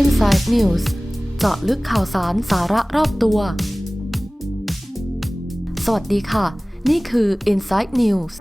Inside News เจาะลึกข่าวสารสาระรอบตัว สวัสดีค่ะ นี่คือ Inside News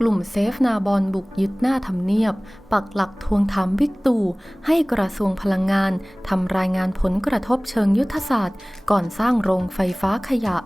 กลุ่มเซฟนาบอลบุกยึดหน้าทำเนียบ ปักหลักทวงถามบิ๊กตู่ให้กระทรวงพลังงานทำรายงานผลกระทบเชิงยุทธศาสตร์ ก่อนสร้างโรงไฟฟ้าขยะ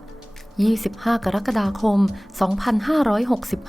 25 กรกฎาคม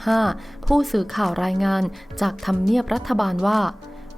2565 ผู้สื่อข่าวรายงานจากทำเนียบรัฐบาลว่า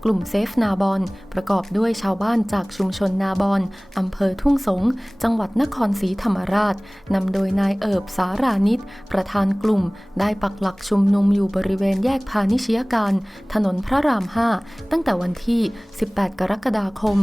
กลุ่มเซฟนาบอนประกอบด้วยชาวบ้านจากชุมชนนาบอนอำเภอทุ่งสง จังหวัดนครศรีธรรมราช นำโดยนายเอิบสารานิต ประธานกลุ่ม ได้ปักหลักชุมนุมอยู่บริเวณแยกพาณิชยการ ถนนพระราม 5 ตั้งแต่วันที่ 18 กรกฎาคม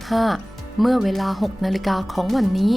2565 เมื่อเวลา 6 นาฬิกาของวันนี้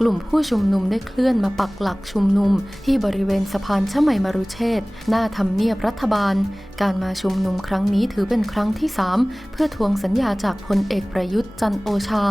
กลุ่มผู้ชุมนุมได้เคลื่อนมาปักหลักชุมนุม ที่บริเวณสะพานชมัยมรุเชษหน้าทำเนียบรัฐบาล การมาชุมนุมครั้งนี้ถือเป็นครั้งที่ 3 เพื่อทวงสัญญาจากพลเอกประยุทธ์จันโอชา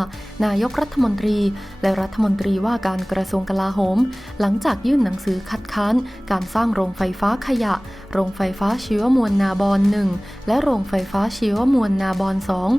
นายกรัฐมนตรี และรัฐมนตรีว่าการกระทรวงกลาโหม หลังจากยื่นหนังสือคัดค้าน การสร้างโรงไฟฟ้าขยะ โรงไฟฟ้าชีวมวลนาบอนหนึ่งและโรงไฟฟ้าชีวมวลนาบอนสอง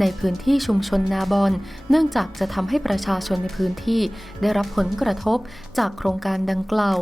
ในพื้นที่ชุมชนนาบอน เนื่องจากจะทำให้ประชาชนในพื้นที่ได้รับผลกระทบจากโครงการดังกล่าว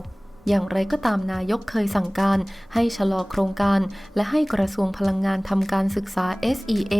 อย่างไรก็ตามนายกเคยสั่งการให้ชะลอโครงการ และให้กระทรวงพลังงานทำการศึกษา SEA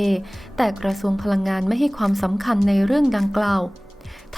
แต่กระทรวงพลังงานไม่ให้ความสำคัญในเรื่องดังกล่าว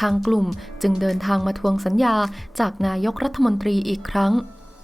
ทางกลุ่มจึงเดินทางมาทวงสัญญาจากนายกรัฐมนตรีอีกครั้ง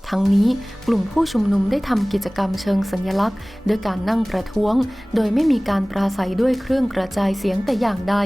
ทั้งนี้กลุ่มผู้ชุมนุมได้ทำกิจกรรมเชิงสัญลักษณ์ ด้วยการนั่งประท้วง โดยไม่มีการปราศัยด้วยเครื่องกระจายเสียงแต่อย่างใด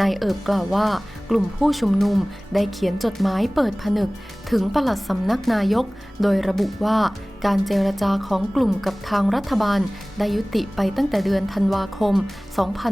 นายเอิบกล่าวว่า กลุ่มผู้ชุมนุมได้เขียนจดหมายเปิดผนึก ถึงปลัดสำนักนายก โดยระบุว่าการเจรจาของกลุ่มกับทางรัฐบาล ได้ยุติไปตั้งแต่เดือนธันวาคม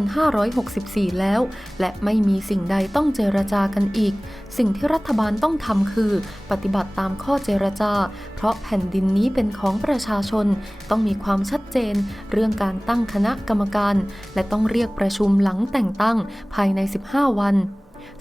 2564 แล้ว และไม่มีสิ่งใดต้องเจรจากันอีก สิ่งที่รัฐบาลต้องทำคือ ปฏิบัติตามข้อเจรจา เพราะแผ่นดินนี้เป็นของประชาชน ต้องมีความชัดเจน เรื่องการตั้งคณะกรรมการ และต้องเรียกประชุมหลังแต่งตั้งภายใน 15 วัน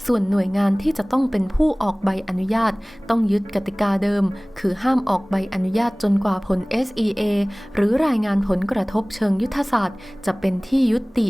ส่วนหน่วยงานที่จะต้องเป็นผู้ออกใบอนุญาต ต้องยึดกติกาเดิม คือห้ามออกใบอนุญาตจนกว่าผล SEA หรือรายงานผลกระทบเชิงยุทธศาสตร์ จะเป็นที่ยุติ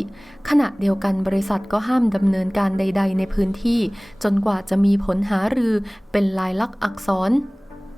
ขณะเดียวกันบริษัทก็ห้ามดำเนินการใด ๆ ในพื้นที่ จนกว่าจะมีผลหารือ เป็นลายลักษณ์อักษร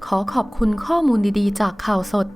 ขอขอบคุณข้อมูลดีๆ จากข่าวสด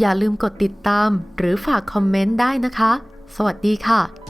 อย่าลืมกดติดตาม หรือฝากคอมเมนต์ได้นะคะ สวัสดีค่ะ